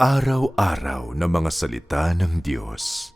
Araw-araw na mga salita ng Diyos.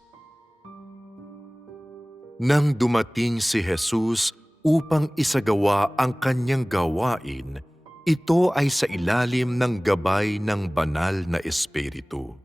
Nang dumating si Jesus upang isagawa ang kanyang gawain, ito ay sa ilalim ng gabay ng banal na Espiritu.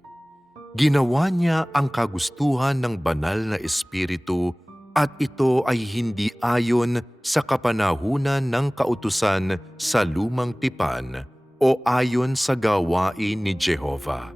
Ginawa niya ang kagustuhan ng banal na Espiritu at ito ay hindi ayon sa kapanahunan ng kautusan sa lumang tipan o ayon sa gawain ni Jehova.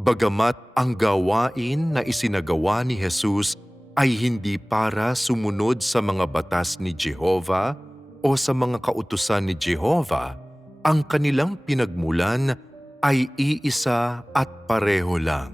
Bagamat ang gawain na isinagawa ni Jesus ay hindi para sumunod sa mga batas ni Jehova o sa mga kautusan ni Jehova, ang kanilang pinagmulan ay iisa at pareho lang.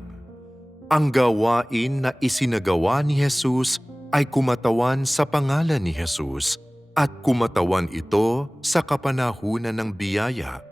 Ang gawain na isinagawa ni Jesus ay kumatawan sa pangalan ni Jesus at kumatawan ito sa kapanahunan ng biyaya.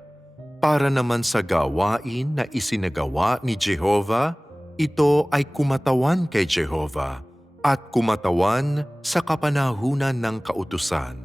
Para naman sa gawain na isinagawa ni Jehova, ito ay kumatawan kay Jehova at kumatawan sa kapanahunan ng kautusan.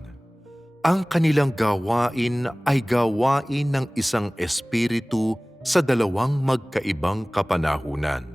Ang kanilang gawain ay gawain ng isang espiritu sa dalawang magkaibang kapanahunan.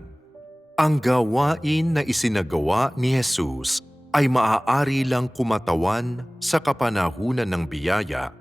Ang gawain na isinagawa ni Jesus ay maaari lang kumatawan sa kapanahunan ng biyaya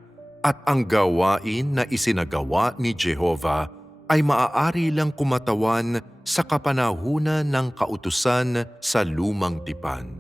at ang gawain na isinagawa ni Jehova ay maaari lang kumatawan sa kapanahunan ng kautusan sa lumang tipan.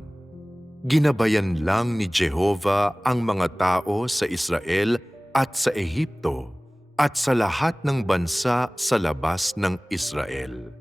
Ginabayan lang ni Jehova ang mga tao sa Israel at sa Ehipto at sa lahat ng bansa sa labas ng Israel.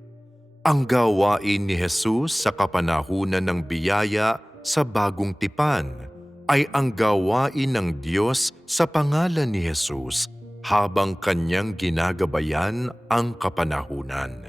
Ang gawain ni Jesus sa kapanahunan ng biyaya sa bagong tipan ay ang gawain ng Diyos sa pangalan ni Jesus habang kanyang ginagabayan ang kapanahunan.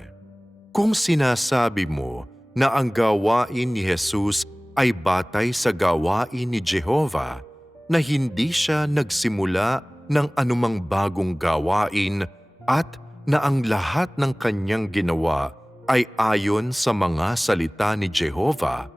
Kung sinasabi mo na ang gawain ni Jesus ay batay sa gawain ni Jehova na hindi siya nagsimula ng anumang bagong gawain at na ang lahat ng kanyang ginawa ay ayon sa mga salita ni Jehova,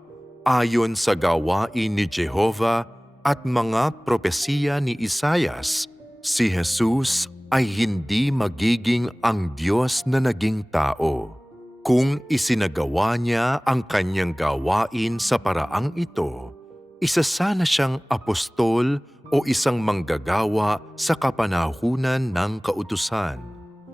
ayon sa gawain ni Jehova at mga propesiya ni Isayas, si Jesus ay hindi magiging ang Diyos na naging tao. Kung isinagawa niya ang kanyang gawain sa paraang ito, isa sana siyang apostol o isang manggagawa sa kapanahunan ng kautusan.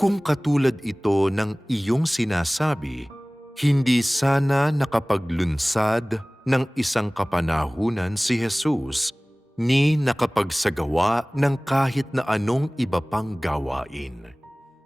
Kung katulad ito ng iyong sinasabi, hindi sana nakapaglunsad ng isang kapanahunan si Jesus ni nakapagsagawa ng kahit na anong iba pang gawain.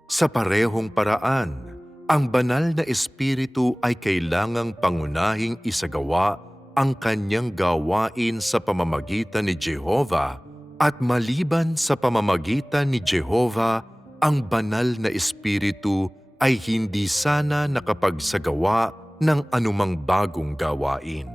Sa parehong paraan, ang banal na espiritu ay kailangang pangunahing isagawa ang kanyang gawain sa pamamagitan ni Jehova at maliban sa pamamagitan ni Jehova, ang banal na espiritu ay hindi sana nakapagsagawa ng anumang bagong gawain.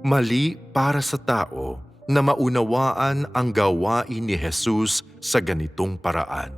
Mali para sa tao na maunawaan ang gawain ni Jesus sa ganitong paraan.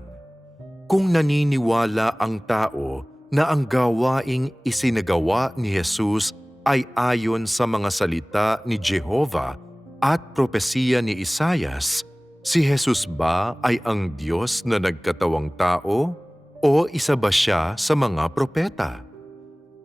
Kung naniniwala ang tao na ang gawaing isinagawa ni Jesus ay ayon sa mga salita ni Jehova at propesiya ni Isayas, si Jesus ba ay ang Diyos na nagkatawang tao o isa ba siya sa mga propeta?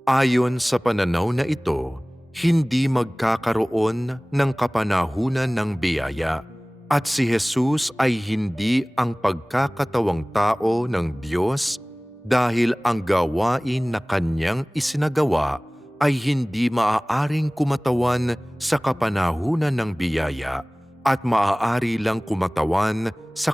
Ayon sa pananaw na ito, hindi magkakaroon ng kapanahunan ng biyaya at si Jesus ay hindi ang pagkakatawang tao ng Diyos dahil ang gawain na kanyang isinagawa ay hindi maaaring kumatawan sa kapanahunan ng biyaya at maaari lang kumatawan sa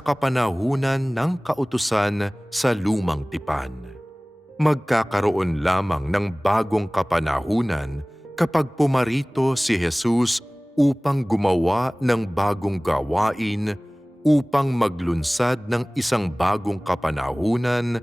kapanahunan ng kautusan sa lumang tipan. Magkakaroon lamang ng bagong kapanahunan kapag pumarito si Jesus upang gumawa ng bagong gawain upang maglunsad ng isang bagong kapanahunan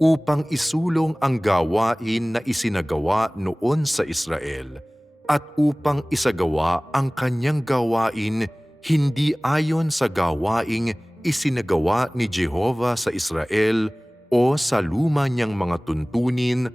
upang isulong ang gawain na isinagawa noon sa Israel at upang isagawa ang kanyang gawain hindi ayon sa gawaing isinagawa ni Jehova sa Israel o sa luma niyang mga tuntunin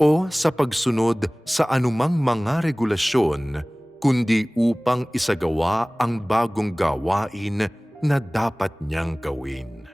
o sa pagsunod sa anumang mga regulasyon kundi upang isagawa ang bagong gawain na dapat niyang gawin.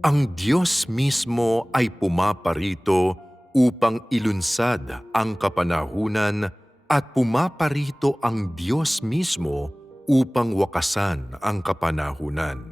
Ang Diyos mismo ay pumaparito upang ilunsad ang kapanahunan at pumaparito ang Diyos mismo upang wakasan ang kapanahunan.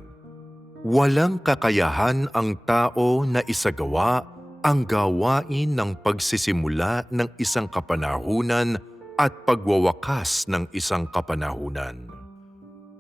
Walang kakayahan ang tao na isagawa ang gawain ng pagsisimula ng isang kapanahunan at pagwawakas ng isang kapanahunan.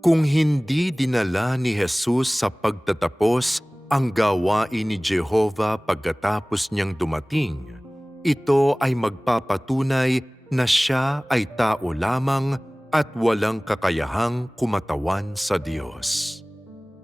Kung hindi dinala ni Jesus sa pagtatapos ang gawain ni Jehova pagkatapos niyang dumating, ito ay magpapatunay na siya ay tao lamang at walang kakayahang kumatawan sa Diyos.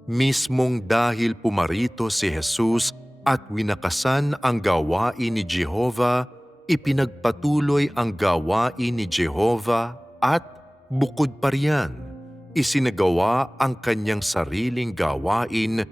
Mismong dahil pumarito si Jesus at winakasan ang gawain ni Jehova, ipinagpatuloy ang gawain ni Jehova at bukod pa riyan, isinagawa ang kanyang sariling gawain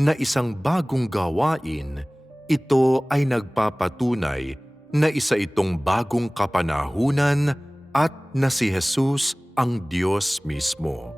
na isang bagong gawain, ito ay nagpapatunay na isa itong bagong kapanahunan at na si Jesus ang Diyos mismo.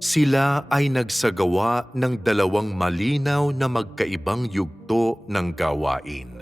Sila ay nagsagawa ng dalawang malinaw na magkaibang yugto ng gawain.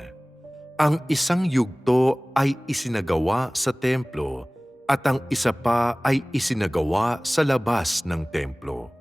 Ang isang yugto ay isinagawa sa templo at ang isa pa ay isinagawa sa labas ng templo.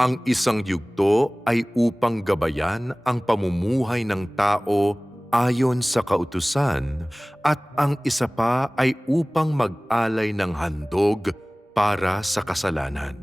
Ang isang yugto ay upang gabayan ang pamumuhay ng tao ayon sa kautusan at ang isa pa ay upang mag-alay ng handog para sa kasalanan.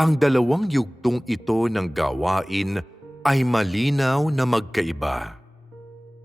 Ang dalawang yugtong ito ng gawain ay malinaw na magkaiba.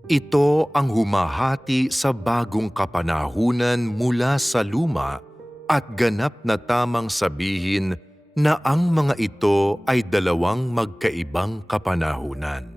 Ito ang humahati sa bagong kapanahunan mula sa luma at ganap na tamang sabihin na ang mga ito ay dalawang magkaibang kapanahunan.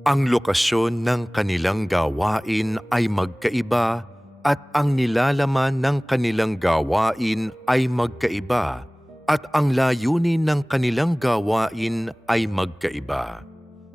Ang lokasyon ng kanilang gawain ay magkaiba at ang nilalaman ng kanilang gawain ay magkaiba at ang layunin ng kanilang gawain ay magkaiba.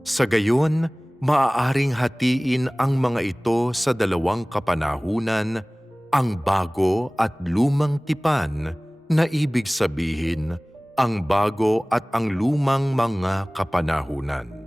Sa gayon, maaaring hatiin ang mga ito sa dalawang kapanahunan, ang bago at lumang tipan na ibig sabihin ang bago at ang lumang mga kapanahunan.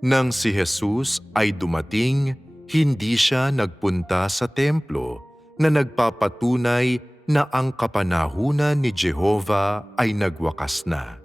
Nang si Jesus ay dumating, hindi siya nagpunta sa templo na nagpapatunay na ang kapanahunan ni Jehova ay nagwakas na.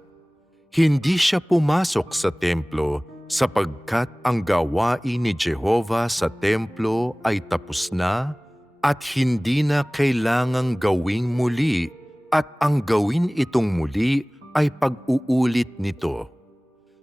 Hindi siya pumasok sa templo sapagkat ang gawain ni Jehova sa templo ay tapos na at hindi na kailangang gawing muli at ang gawin itong muli ay pag-uulit nito.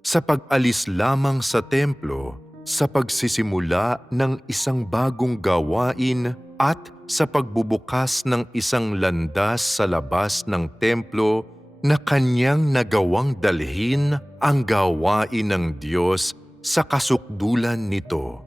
Sa pag-alis lamang sa templo, sa pagsisimula ng isang bagong gawain at sa pagbubukas ng isang landas sa labas ng templo na kanyang nagawang dalhin ang gawain ng Diyos sa kasukdulan nito.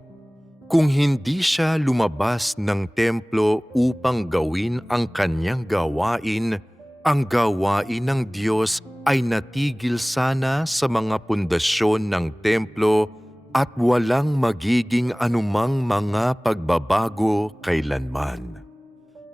Kung hindi siya lumabas ng templo upang gawin ang kanyang gawain, ang gawain ng Diyos ay natigil sana sa mga pundasyon ng templo at walang magiging anumang mga pagbabago kailanman.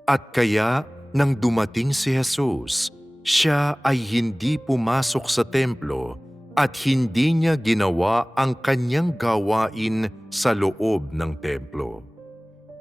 At kaya nang dumating si Jesus, siya ay hindi pumasok sa templo at hindi niya ginawa ang kanyang gawain sa loob ng templo.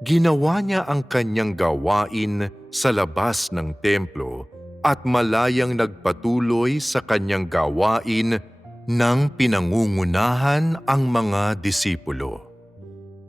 Ginawa niya ang kanyang gawain sa labas ng templo at malayang nagpatuloy sa kanyang gawain nang pinangungunahan ang mga disipulo.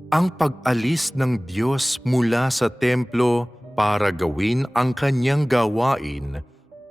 Ang pag-alis ng Diyos mula sa templo para gawin ang kanyang gawain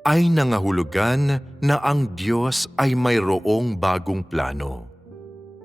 ay nangahulugan na ang Diyos ay mayroong bagong plano.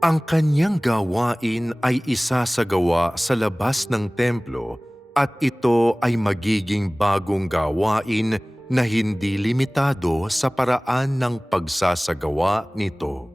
Ang kanyang gawain ay isasagawa sa labas ng templo at ito ay magiging bagong gawain na hindi limitado sa paraan ng pagsasagawa nito.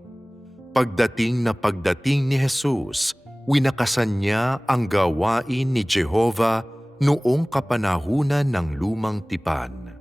Pagdating na pagdating ni Jesus, winakasan niya ang gawain ni Jehova noong kapanahunan ng lumang tipan.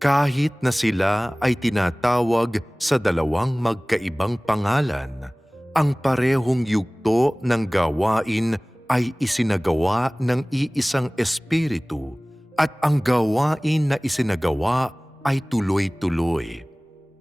Kahit na sila ay tinatawag sa dalawang magkaibang pangalan, ang parehong yugto ng gawain ay isinagawa ng iisang espiritu at ang gawain na isinagawa ay tuloy-tuloy.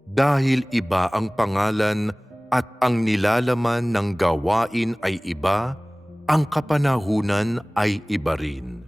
Dahil iba ang pangalan, at ang nilalaman ng gawain ay iba, ang kapanahunan ay iba rin.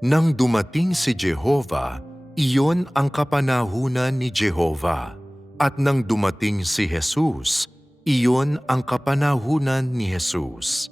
Nang dumating si Jehova, iyon ang kapanahunan ni Jehova. At nang dumating si Jesus, iyon ang kapanahunan ni Jesus.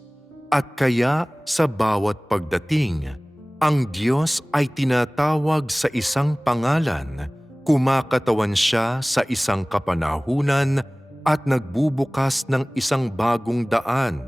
At kaya sa bawat pagdating, ang Diyos ay tinatawag sa isang pangalan, kumakatawan siya sa isang kapanahunan at nagbubukas ng isang bagong daan.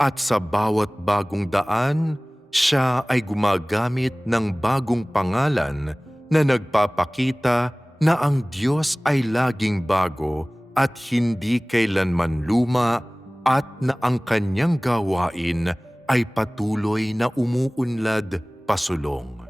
At sa bawat bagong daan, siya ay gumagamit ng bagong pangalan na nagpapakita na ang Diyos ay laging bago at hindi kailanman luma at na ang kanyang gawain ay patuloy na umuunlad pasulong.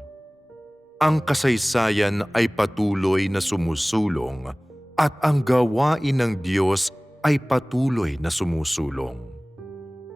Ang kasaysayan ay patuloy na sumusulong at ang gawain ng Diyos ay patuloy na sumusulong.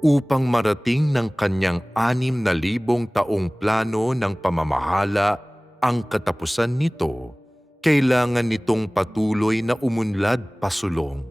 Upang marating ng kanyang anim na libong taong plano ng pamamahala ang katapusan nito, kailangan nitong patuloy na umunlad pasulong.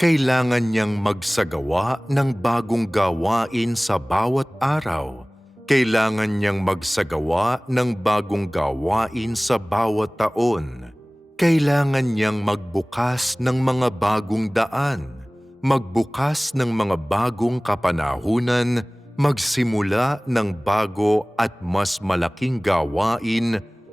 Kailangan niyang magsagawa ng bagong gawain sa bawat araw. Kailangan niyang magsagawa ng bagong gawain sa bawat taon. Kailangan niyang magbukas ng mga bagong daan, magbukas ng mga bagong kapanahunan, magsimula ng bago at mas malaking gawain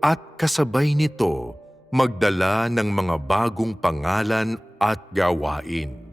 at kasabay nito magdala ng mga bagong pangalan at gawain.